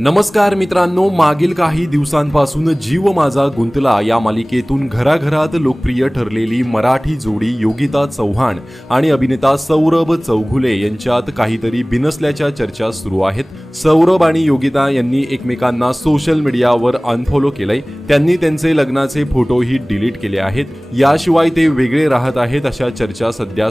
नमस्कार मित्रांनो मागील काही दिवसांपासून जीव माझा गुंतला. या मालिकेतून घराघरात लोकप्रिय ठरलेली मराठी जोडी योगिता चव्हाण आणि अभिनेता सौरभ चौघुले यांच्यात काहीतरी बिनसल्याच्या चर्चा सुरू आहेत. सौरभ आणि योगिता यांनी एकमेकांना सोशल मीडियावर अनफॉलो केलंय. त्यांनी त्यांचे लग्नाचे फोटोही डिलीट केले आहेत. याशिवाय ते वेगळे राहत आहेत अशा चर्चा सध्या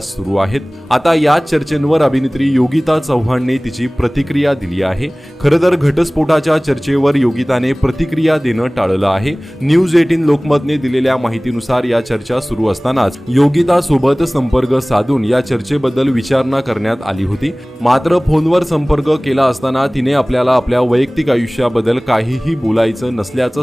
सुरू आहेत. आता या चर्चेंवर अभिनेत्री योगिता चव्हाणने तिची प्रतिक्रिया दिली आहे. खरं तर घटस्फोटाच्या चर्चेवर योगिताने प्रतिक्रिया देणं टाळलं आहे. न्यूज एटीन लोकमतने दिलेल्या माहितीनुसार या चर्चा सुरू असतानाच योगिता सोबत संपर्क साधून या चर्चेबद्दल विचारणा करण्यात आली होती. मात्र फोनवर संपर्क केला असताना तिने आपल्याला आपल्या वैयक्तिक आयुष्याबद्दल काहीही बोलायचं नसल्याचं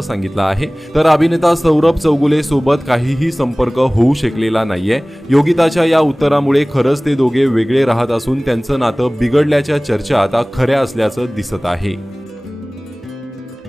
सांगितलं आहे. तर अभिनेता सौरभ चौगुले सोबत काहीही संपर्क होऊ शकलेला नाहीये. योगिताच्या या उत्तरामुळे खरंच ते दोघे वेगळे राहत असून त्यांचं नातं बिघडल्याच्या चर्चा आता खऱ्या असल्याचं दिसत आहे.